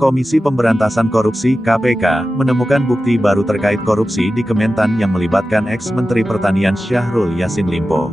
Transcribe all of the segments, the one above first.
Komisi Pemberantasan Korupsi (KPK) menemukan bukti baru terkait korupsi di Kementan yang melibatkan ex-Menteri Pertanian Syahrul Yassin Limpo.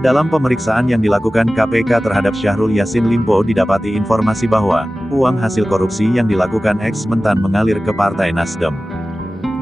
Dalam pemeriksaan yang dilakukan KPK terhadap Syahrul Yassin Limpo didapati informasi bahwa, uang hasil korupsi yang dilakukan ex-Mentan mengalir ke Partai Nasdem.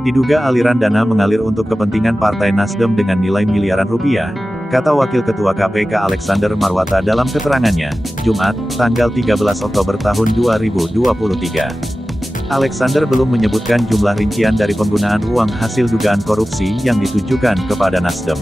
Diduga aliran dana mengalir untuk kepentingan Partai Nasdem dengan nilai miliaran rupiah, kata Wakil Ketua KPK Alexander Marwata dalam keterangannya, Jumat, tanggal 13 Oktober tahun 2023. Alexander belum menyebutkan jumlah rincian dari penggunaan uang hasil dugaan korupsi yang ditujukan kepada Nasdem.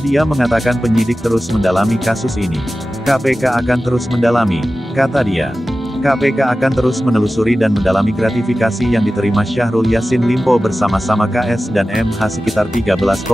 Dia mengatakan penyidik terus mendalami kasus ini. KPK akan terus mendalami, kata dia. KPK akan terus menelusuri dan mendalami gratifikasi yang diterima Syahrul Yassin Limpo bersama-sama KS dan MH sekitar 13,9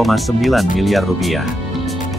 miliar rupiah.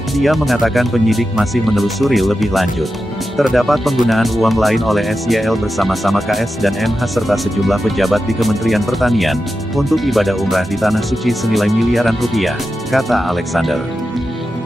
Dia mengatakan penyidik masih menelusuri lebih lanjut. Terdapat penggunaan uang lain oleh SYL bersama-sama KS dan MH serta sejumlah pejabat di Kementerian Pertanian, untuk ibadah umrah di Tanah Suci senilai miliaran rupiah, kata Alexander.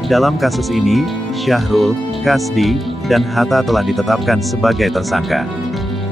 Dalam kasus ini, Syahrul, Kasdi, dan Hatta telah ditetapkan sebagai tersangka.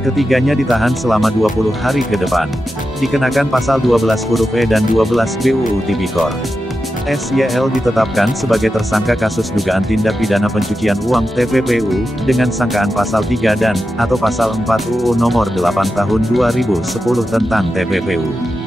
Ketiganya ditahan selama 20 hari ke depan. Dikenakan pasal 12 huruf E dan 12 BUU Tipikor. SYL ditetapkan sebagai tersangka kasus dugaan tindak pidana pencucian uang TPPU, dengan sangkaan pasal 3 dan, atau pasal 4 UU nomor 8 tahun 2010 tentang TPPU.